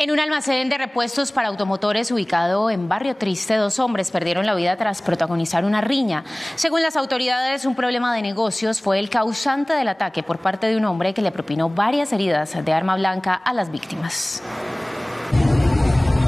En un almacén de repuestos para automotores ubicado en Barrio Triste, dos hombres perdieron la vida tras protagonizar una riña. Según las autoridades, un problema de negocios fue el causante del ataque por parte de un hombre que le propinó varias heridas de arma blanca a las víctimas.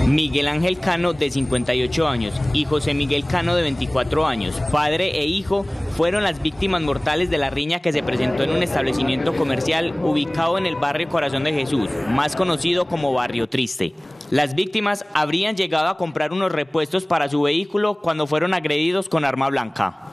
Miguel Ángel Cano, de 58 años, y José Miguel Cano, de 24 años, padre e hijo, fueron las víctimas mortales de la riña que se presentó en un establecimiento comercial ubicado en el barrio Corazón de Jesús, más conocido como Barrio Triste. Las víctimas habrían llegado a comprar unos repuestos para su vehículo cuando fueron agredidos con arma blanca.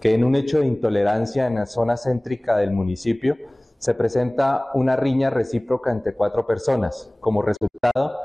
Que en un hecho de intolerancia en la zona céntrica del municipio se presenta una riña recíproca entre cuatro personas. Como resultado,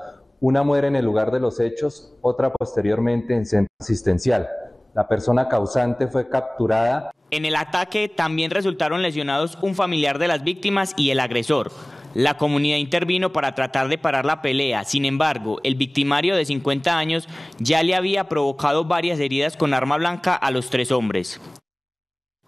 una muere en el lugar de los hechos, otra posteriormente en centro asistencial. La persona causante fue capturada. En el ataque también resultaron lesionados un familiar de las víctimas y el agresor. La comunidad intervino para tratar de parar la pelea. Sin embargo, el victimario de 50 años ya le había provocado varias heridas con arma blanca a los tres hombres.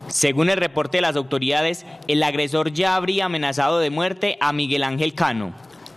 Según el reporte de las autoridades, el agresor ya habría amenazado de muerte a Miguel Ángel Cano.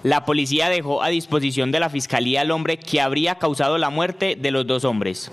La policía dejó a disposición de la fiscalía al hombre que habría causado la muerte de los dos hombres.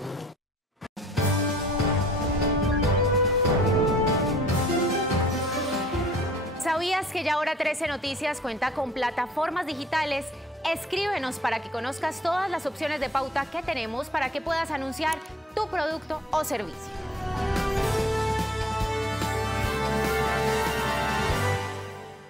¿Sabías que ya ahora 13 Noticias cuenta con plataformas digitales? Escríbenos para que conozcas todas las opciones de pauta que tenemos para que puedas anunciar tu producto o servicio.